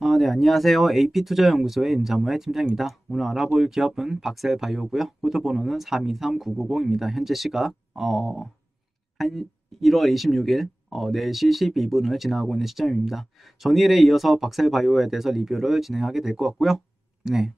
아, 네, 안녕하세요. AP투자연구소의 임사무의 팀장입니다. 오늘 알아볼 기업은 박셀바이오고요. 코드 번호는 323990입니다. 현재 시각 어, 한 1월 26일 어, 4시 12분을 지나고 있는 시점입니다. 전일에 이어서 박셀바이오에 대해서 리뷰를 진행하게 될 것 같고요. 네.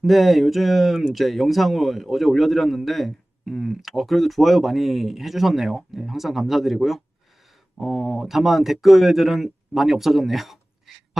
근데 요즘 이제 영상을 어제 올려드렸는데 음, 어, 그래도 좋아요 많이 해주셨네요. 네, 항상 감사드리고요. 어, 다만 댓글들은 많이 없어졌네요.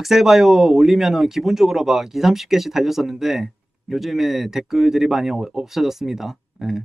박셀바이오 올리면은 기본적으로 막 2, 30개씩 달렸었는데 요즘에 댓글들이 많이 어- 없어졌습니다. 예.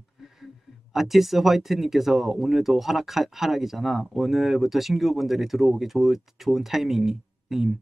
아티스 화이트님께서 오늘도 하락 하락이잖아. 오늘부터 신규 분들이 들어오기 좋, 좋은 타이밍이. 님.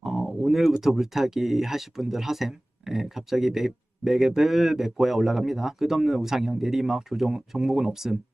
어, 오늘부터 물타기 하실 분들 하셈. 예, 갑자기 맥, 맥앱을 메꿔야 올라갑니다. 끝없는 우상향 내리막 조정 종목은 없음.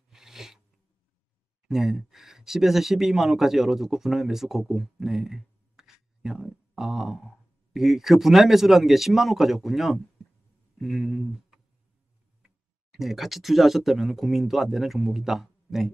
네. 10에서 12만 원까지 열어두고 분할 매수 거고. 네. 야, 아, 그, 그 분할 매수라는 게 10만 원까지였군요. 음, 네, 같이 투자하셨다면 고민도 안 되는 종목이다. 네.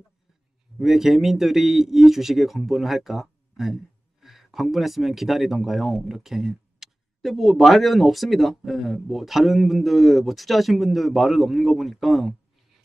왜 개민들이 이 주식에 광분을 할까? 네. 광분했으면 기다리던가요? 이렇게. 근데 뭐 말은 없습니다. 네, 뭐 다른 분들, 뭐 투자하신 분들 말은 없는 거 보니까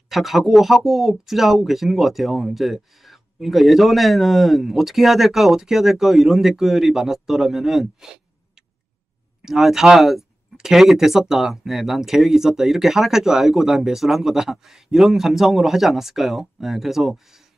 다 각오하고 투자하고 계시는 것 같아요. 이제 그러니까 예전에는 어떻게 해야 될까, 어떻게 해야 될까 이런 댓글이 많았더라면은 아, 다 계획이 됐었다. 네, 난 계획이 있었다. 이렇게 하락할 줄 알고 난 매수를 한 거다. 이런 감성으로 하지 않았을까요? 네, 그래서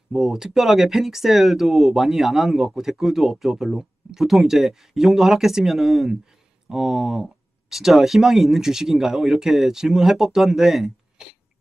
뭐 특별하게 패닉셀도 많이 안 하는 것 같고 댓글도 없죠, 별로. 보통 이제 이 정도 하락했으면은 어 진짜 희망이 있는 주식인가요? 이렇게 질문할 법도 한데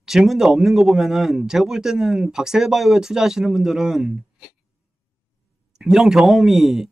질문도 없는 거 보면은 제가 볼 때는 박셀바이오에 투자하시는 분들은 이런 경험이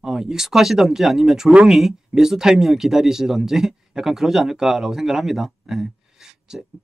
어, 익숙하시던지 아니면 조용히 매수 타이밍을 기다리시던지 약간 그러지 않을까라고 생각을 합니다. 예.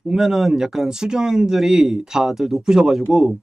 보면은 약간 수준들이 다들 높으셔가지고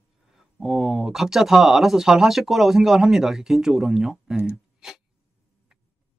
어, 각자 다 알아서 잘 하실 거라고 생각을 합니다. 개인적으로는요. 예.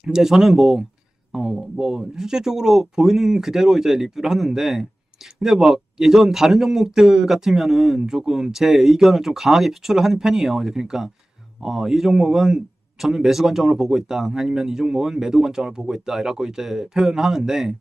근데 저는 뭐, 어, 뭐, 실질적으로 보이는 그대로 이제 리뷰를 하는데, 근데 막 예전 다른 종목들 같으면은 조금 제 의견을 좀 강하게 표출을 하는 편이에요. 그러니까 어, 이 종목은 저는 매수 관점으로 보고 있다. 아니면 이 종목은 매도 관점으로 보고 있다. 이라고 이제 표현을 하는데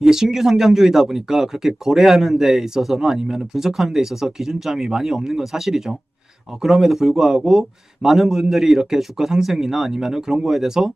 이게 신규 상장주이다 보니까 그렇게 거래하는 데 있어서는 아니면 분석하는 데 있어서 기준점이 많이 없는 건 사실이죠. 어, 그럼에도 불구하고 많은 분들이 이렇게 주가 상승이나 아니면은 그런 거에 대해서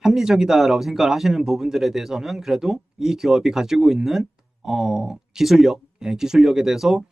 합리적이다라고 생각을 하시는 부분들에 대해서는 그래도 이 기업이 가지고 있는 어, 기술력, 예, 기술력에 대해서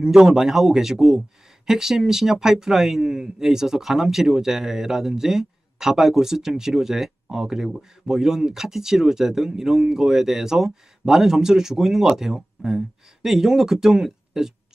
인정을 많이 하고 계시고 핵심 신약 파이프라인에 있어서 간암 치료제라든지 다발 골수증 치료제, 어, 그리고 뭐 이런 카티 치료제 등 이런 거에 대해서 많은 점수를 주고 있는 것 같아요. 예. 근데 이 정도 급등,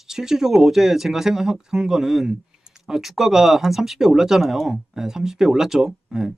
실질적으로 어제 제가 생각한 거는 아, 주가가 한 30배 올랐잖아요. 예, 30배 올랐죠. 예.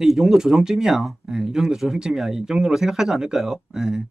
이 정도 조정쯤이야. 예, 이 정도 조정쯤이야. 이 정도로 생각하지 않을까요? 예.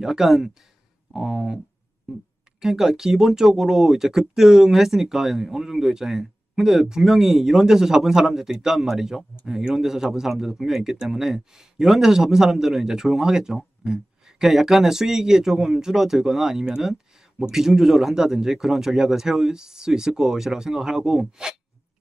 약간 어 그러니까 기본적으로 이제 급등을 했으니까 어느 정도 이제 근데 분명히 이런 데서 잡은 사람들도 있단 말이죠. 예, 이런 데서 잡은 사람들도 분명히 있기 때문에 이런 데서 잡은 사람들은 이제 조용하겠죠. 예. 그냥 약간의 수익이 조금 줄어들거나 아니면은 뭐 비중 조절을 한다든지 그런 전략을 세울 수 있을 것이라고 생각을 하고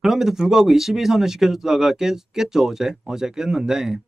그럼에도 불구하고 21선을 지켜줬다가 깼, 깼죠 어제 어제 깼는데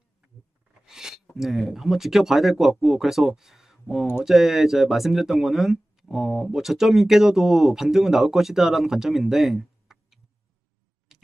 네 한번 지켜봐야 될 것 같고 그래서 어, 어제 이제 말씀드렸던 거는 어, 뭐 저점이 깨져도 반등은 나올 것이다라는 관점인데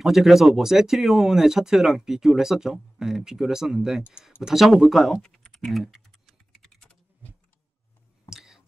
어제 그래서 뭐 셀트리온의 차트랑 비교를 했었죠. 네, 비교를 했었는데 뭐 다시 한번 볼까요? 네.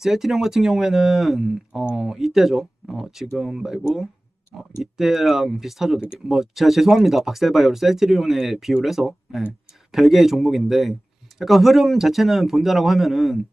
셀트리온 같은 경우에는 어, 이때죠. 어, 지금 말고 어, 이때랑 비슷하죠. 느낌. 뭐 제가 죄송합니다. 박셀바이오를 셀트리온에 비유를 해서 네, 별개의 종목인데 약간 흐름 자체는 본다라고 하면은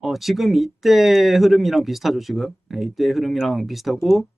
어, 지금 이때 흐름이랑 비슷하죠. 지금 네, 이때 흐름이랑 비슷하고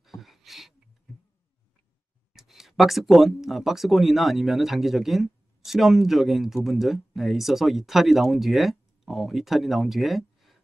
박스권, 아, 박스권이나 아니면은 단기적인 수렴적인 부분들 네, 있어서 이탈이 나온 뒤에 어, 이탈이 나온 뒤에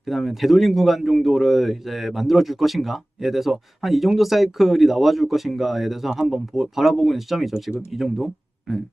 그 다음에 되돌림 구간 정도를 이제 만들어 줄 것인가에 대해서 한 이 정도 사이클이 나와 줄 것인가에 대해서 한번 보, 바라보고 있는 시점이죠. 지금 이 정도. 네.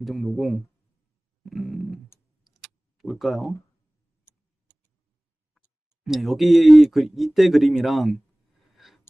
이 정도고. 음, 볼까요? 네, 여기 그 이때 그림이랑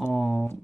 어,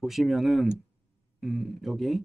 보시면은 음, 여기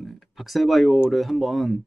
네, 박셀바이오를 한번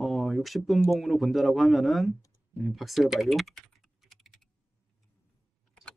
어, 60분봉으로 본다라고 하면은 네, 박셀바이오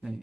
네.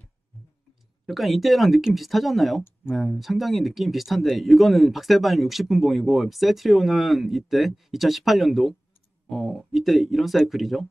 약간 이때랑 느낌 비슷하지 않나요? 네, 상당히 느낌 비슷한데 이거는 박셀바이오 60분봉이고 셀트리오는 이때 2018년도 어, 이때 이런 사이클이죠.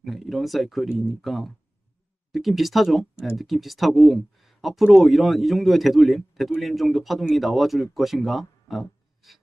네, 이런 사이클이니까 느낌 비슷하죠. 네, 느낌 비슷하고 앞으로 이런 이 정도의 되돌림, 되돌림 정도 파동이 나와줄 것인가? 아,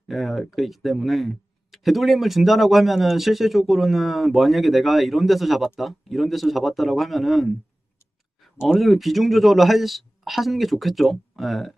예, 그렇기 때문에 되돌림을 준다라고 하면은 실질적으로는 만약에 내가 이런 데서 잡았다, 이런 데서 잡았다라고 하면은 어느 정도 비중 조절을 할, 하시는 게 좋겠죠. 예,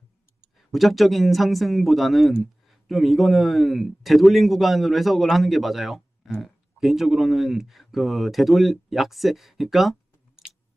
무작적인 상승보다는 좀 이거는 되돌림 구간으로 해석을 하는 게 맞아요. 예, 개인적으로는 그 되돌 약세, 그러니까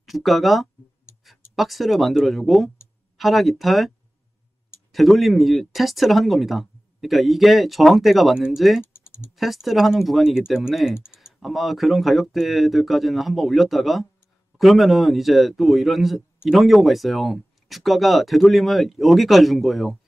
주가가 박스를 만들어주고 하락 이탈 되돌림 테스트를 하는 겁니다. 그러니까 이게 저항대가 맞는지 테스트를 하는 구간이기 때문에 아마 그런 가격대들까지는 한번 올렸다가 그러면은 이제 또 이런 이런 경우가 있어요. 주가가 되돌림을 여기까지 준 거예요.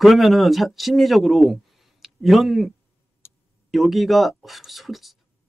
그러면은 사, 심리적으로 이런 여기가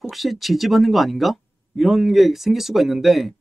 혹시 지지받는 거 아닌가? 이런 게 생길 수가 있는데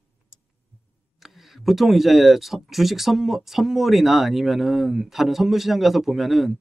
보통 이제 서, 주식 선물, 선물이나 아니면은 다른 선물 시장 가서 보면은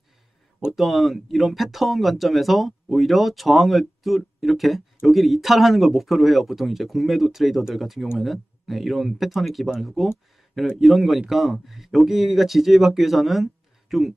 어떤 이런 패턴 관점에서 오히려 저항을 뚫 이렇게 여기를 이탈하는 걸 목표로 해요. 보통 이제 공매도 트레이더들 같은 경우에는 네, 이런 패턴을 기반을 두고 이런, 이런 거니까 여기가 지지받기 위해서는 좀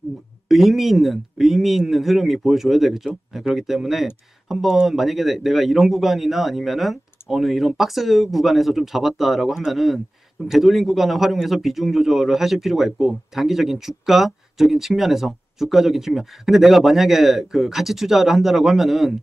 의미 있는 의미 있는 흐름이 보여줘야 되겠죠. 네, 그렇기 때문에 한번 만약에 내가 이런 구간이나 아니면은 어느 이런 박스 구간에서 좀 잡았다라고 하면은 좀 되돌림 구간을 활용해서 비중 조절을 하실 필요가 있고 단기적인 주가적인 측면에서 주가적인 측면. 근데 내가 만약에 그 가치 투자를 한다라고 하면은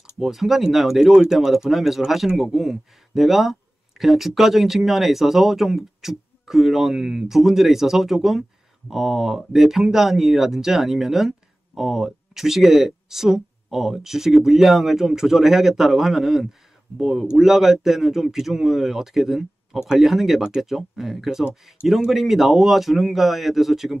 뭐 상관이 있나요? 내려올 때마다 분할 매수를 하시는 거고 내가 그냥 주가적인 측면에 있어서 좀 주, 그런 부분들에 있어서 조금 어, 내 평단이라든지 아니면은 어, 주식의 수, 어, 주식의 물량을 좀 조절을 해야겠다라고 하면은 뭐 올라갈 때는 좀 비중을 어떻게든 어, 관리하는 게 맞겠죠. 네, 그래서 이런 그림이 나와 주는가에 대해서 지금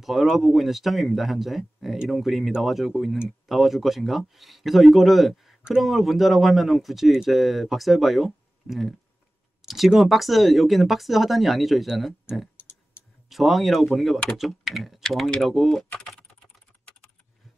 바라보고 있는 시점입니다. 현재 네, 이런 그림이 나와주고 있는 나와줄 것인가. 그래서 이거를 흐름을 본다라고 하면은 굳이 이제 박셀바이오 네. 지금은 박스 여기는 박스 하단이 아니죠 이제는 네. 저항이라고 보는 게 맞겠죠. 네, 저항이라고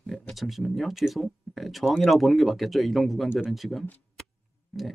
네, 잠시만요 취소 네, 저항이라고 보는 게 맞겠죠. 이런 구간들은 지금 네.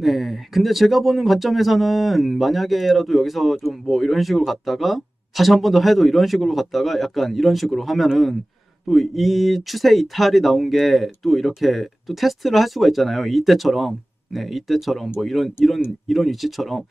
네. 근데 제가 보는 관점에서는 만약에라도 여기서 좀 뭐 이런 식으로 갔다가 다시 한 번 더 해도 이런 식으로 갔다가 약간 이런 식으로 하면은 또 이 추세 이탈이 나온 게 또 이렇게 또 테스트를 할 수가 있잖아요. 이때처럼. 네, 이때처럼 뭐 이런 이런 이런 위치처럼.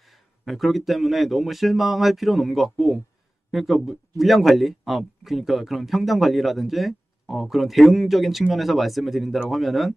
네, 그렇기 때문에 너무 실망할 필요는 없는 것 같고 그러니까 물량 관리, 아 그러니까 그런 평단 관리라든지 어, 그런 대응적인 측면에서 말씀을 드린다라고 하면은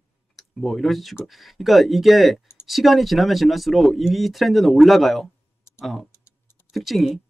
뭐 이런 식으로 그러니까 이게 시간이 지나면 지날수록 이 트렌드는 올라가요. 어, 특징이.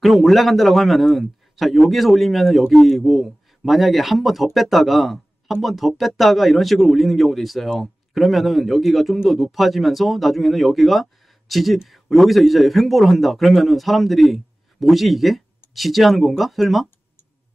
그럼 올라간다라고 하면은 자 여기서 올리면은 여기고 만약에 한 번 더 뺐다가 한 번 더 뺐다가 이런 식으로 올리는 경우도 있어요. 그러면은 여기가 좀 더 높아지면서 나중에는 여기가 지지 여기서 이제 횡보를 한다. 그러면은 사람들이 뭐지 이게 지지하는 건가 설마?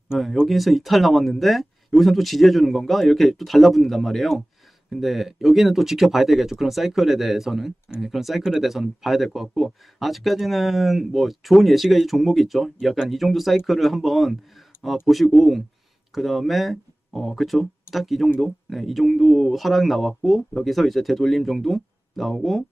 네, 여기서 이탈 나왔는데 여기서 또 지지해 주는 건가 이렇게 또 달라붙는단 말이에요. 근데 여기는 또 지켜봐야 되겠죠. 그런 사이클에 대해서는 네, 그런 사이클에 대해서는 봐야 될 것 같고 아직까지는 뭐 좋은 예시가 이 종목이 있죠. 약간 이 정도 사이클을 한번 어, 보시고 그 다음에 어 그쵸 딱 이 정도 네, 이 정도 하락 나왔고 여기서 이제 되돌림 정도 나오고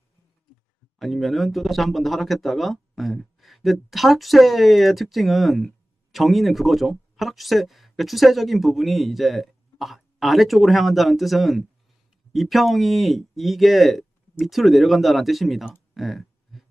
아니면은 또 다시 한 번 더 하락했다가 네. 근데 하락 추세의 특징은 정의는 그거죠. 하락 추세 그러니까 추세적인 부분이 이제 아, 아래쪽으로 향한다는 뜻은 이 평이 이게 밑으로 내려간다는 뜻입니다. 예.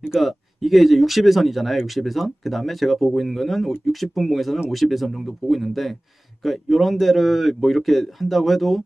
그러니까 이게 이제 60일선이잖아요. 60일선. 그 다음에 제가 보고 있는 거는 60분 봉에서는 50일선 정도 보고 있는데, 그러니까 이런 데를 뭐 이렇게 한다고 해도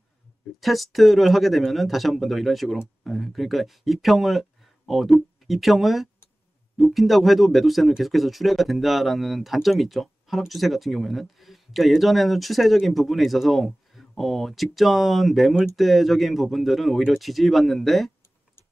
테스트를 하게 되면은 다시 한 번 더 이런 식으로. 예. 그러니까 이 평을 어, 높, 이 평을 높인다고 해도 매도세는 계속해서 출회가 된다라는 단점이 있죠. 하락 추세 같은 경우에는. 그러니까 예전에는 추세적인 부분에 있어서 어, 직전 매물대적인 부분들은 오히려 지지받는데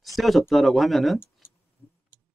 쓰여졌다라고 하면은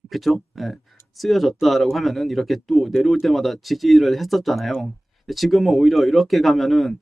그쵸? 예. 쓰여졌다라고 하면은 이렇게 또 내려올 때마다 지지를 했었잖아요. 지금은 오히려 이렇게 가면은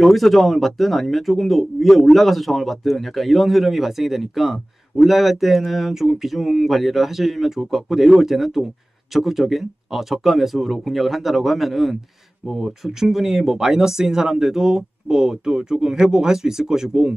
여기서 저항을 받든 아니면 조금 더 위에 올라가서 저항을 받든 약간 이런 흐름이 발생이 되니까 올라갈 때는 조금 비중 관리를 하시면 좋을 것 같고 내려올 때는 또 적극적인 어, 저가 매수로 공략을 한다라고 하면은 뭐 충분히 뭐 마이너스인 사람들도 뭐 또 조금 회복할 수 있을 것이고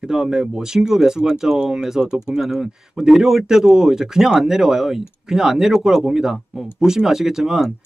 그 다음에 뭐 신규 매수 관점에서 또 보면은 뭐 내려올 때도 이제 그냥 안 내려와요. 그냥 안 내려올 거라 봅니다. 뭐 보시면 아시겠지만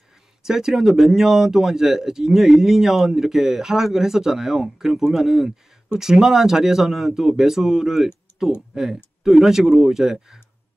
셀트리온도 몇 년 동안 이제 2년, 1, 2년 이렇게 하락을 했었잖아요. 그럼 보면은 또 줄만한 자리에서는 또 매수를 또, 예, 또 이런 식으로 이제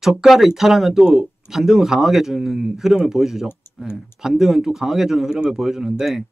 저가를 이탈하면 또 반등을 강하게 주는 흐름을 보여주죠. 예, 반등은 또 강하게 주는 흐름을 보여주는데,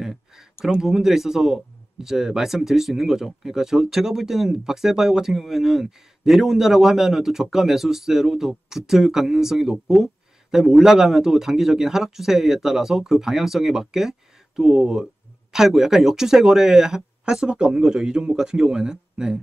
예, 그런 부분들에 있어서 이제 말씀을 드릴 수 있는 거죠. 그러니까 저, 제가 볼 때는 박셀바이오 같은 경우에는 내려온다라고 하면은 또 저가 매수세로 또 붙을 가능성이 높고, 그다음에 올라가면 또 단기적인 하락 추세에 따라서 그 방향성에 맞게 또 팔고 약간 역추세 거래 할 수밖에 없는 거죠. 이 종목 같은 경우에는. 네.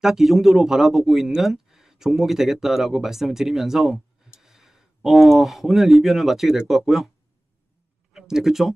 딱 이 정도로 바라보고 있는 종목이 되겠다라고 말씀을 드리면서 어, 오늘 리뷰는 마치게 될 것 같고요. 네, 그쵸?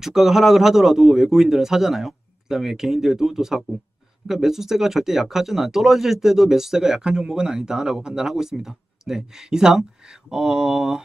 주가가 하락을 하더라도 외국인들은 사잖아요. 그 다음에 개인들도 또 사고. 그러니까 매수세가 절대 약하진 않아. 떨어질 때도 매수세가 약한 종목은 아니다라고 판단하고 있습니다. 네, 이상 어,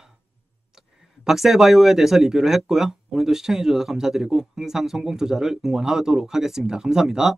박셀바이오에 대해서 리뷰를 했고요. 오늘도 시청해주셔서 감사드리고 항상 성공 투자를 응원하도록 하겠습니다. 감사합니다.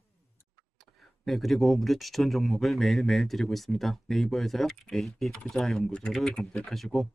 네, 그리고 무료 추천 종목을 매일매일 드리고 있습니다. 네이버에서요. AP투자 연구소를 검색하시고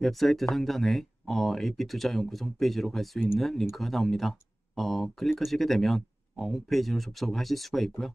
웹사이트 상단에 어, AP투자 연구소 홈페이지로 갈 수 있는 링크가 나옵니다. 어, 클릭하시게 되면 어, 홈페이지로 접속을 하실 수가 있고요.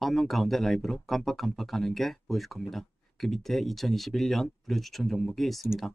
화면 가운데 라이브로 깜빡깜빡하는 게 보이실 겁니다. 그 밑에 2021년 무료 추천 종목이 있습니다.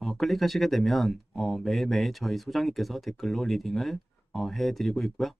어, 클릭하시게 되면 어, 매일매일 저희 소장님께서 댓글로 리딩을 어, 해드리고 있고요.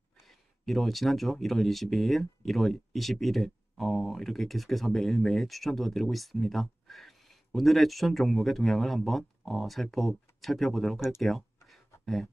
1월 지난주 1월 22일, 1월 21일 어, 이렇게 계속해서 매일매일 추천 도와드리고 있습니다. 오늘의 추천 종목의 동향을 한번 어, 살펴, 살펴보도록 할게요. 네.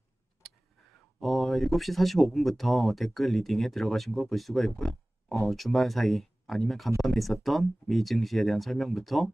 어, 7시 45분부터 댓글 리딩에 들어가신 거 볼 수가 있고요. 어, 주말 사이 아니면 간밤에 있었던 미 증시에 대한 설명부터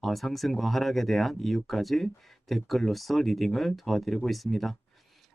어, 상승과 하락에 대한 이유까지 댓글로서 리딩을 도와드리고 있습니다.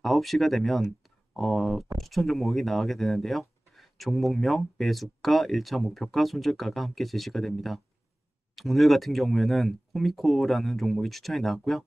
9시가 되면 어, 추천 종목이 나가게 되는데요. 종목명, 매수가, 1차 목표가, 손절가가 함께 제시가 됩니다. 오늘 같은 경우에는 코미코라는 종목이 추천이 나왔고요.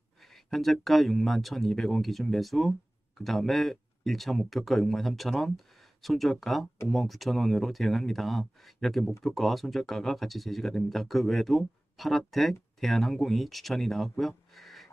현재가 61,200원 기준 매수, 그 다음에 1차 목표가 63,000원, 손절가 59,000원으로 대응합니다. 이렇게 목표가와 손절가가 같이 제시가 됩니다. 그 외에도 파라텍, 대한항공이 추천이 나왔고요.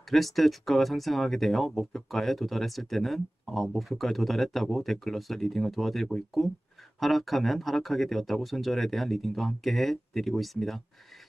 그랬을 때 주가가 상승하게 되어 목표가에 도달했을 때는 어, 목표가에 도달했다고 댓글로서 리딩을 도와드리고 있고 하락하면 하락하게 되었다고 손절에 대한 리딩도 함께 해드리고 있습니다.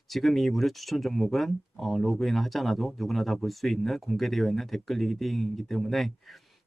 지금 이 무료 추천 종목은 어, 로그인을 하지 않아도 누구나 다 볼 수 있는 공개되어 있는 댓글 리딩이기 때문에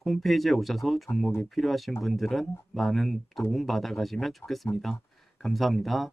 홈페이지에 오셔서 종목이 필요하신 분들은 많은 도움 받아가시면 좋겠습니다. 감사합니다.